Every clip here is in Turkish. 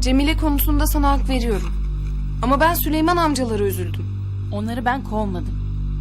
Cemile konusunda sana hak veriyorum. Ama ben Süleyman amcalara üzüldüm. Onları ben kovmadım.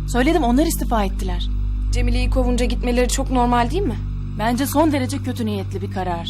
Söyledim onlar istifa ettiler. Cemile'yi kovunca gitmeleri çok normal değil mi? Bence son derece kötü niyetli bir karar.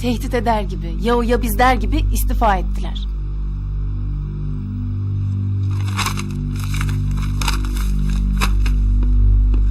Tehdit eder gibi, ya o ya biz der gibi istifa ettiler.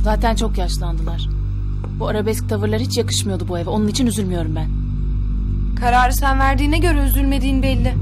Zaten çok yaşlandılar. Bu arabesk tavırlar hiç yakışmıyordu bu eve. Onun için üzülmüyorum ben. Kararı sen verdiğine göre üzülmediğin belli.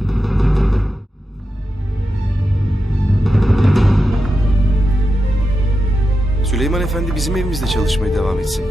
Süleyman Efendi bizim evimizde çalışmaya devam etsin.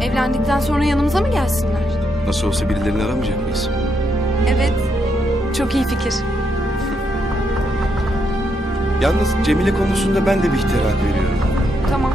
Evlendikten sonra yanımıza mı gelsinler? Nasıl olsa birilerini aramayacak mıyız? Evet. Çok iyi fikir. Yalnız Cemile konusunda ben de bir ihtirat veriyorum. Tamam.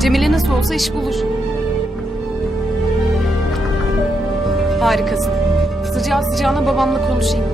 Cemile nasıl olsa iş bulur. Harikasın. Sıcağı sıcağına babamla konuşayım.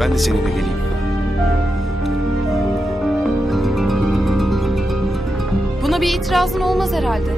Ben de seninle geleyim. Buna bir itirazın olmaz herhalde.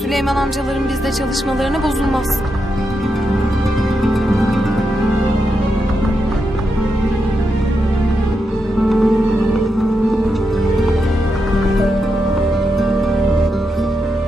Süleyman amcaların bizde çalışmalarına bozulmaz.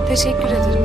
Teşekkür ederim.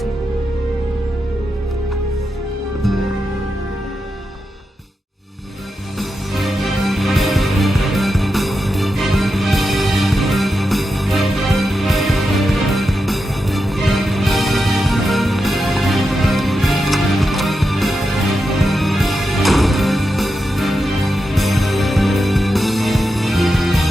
Bye.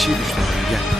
Şey düştü. Gel.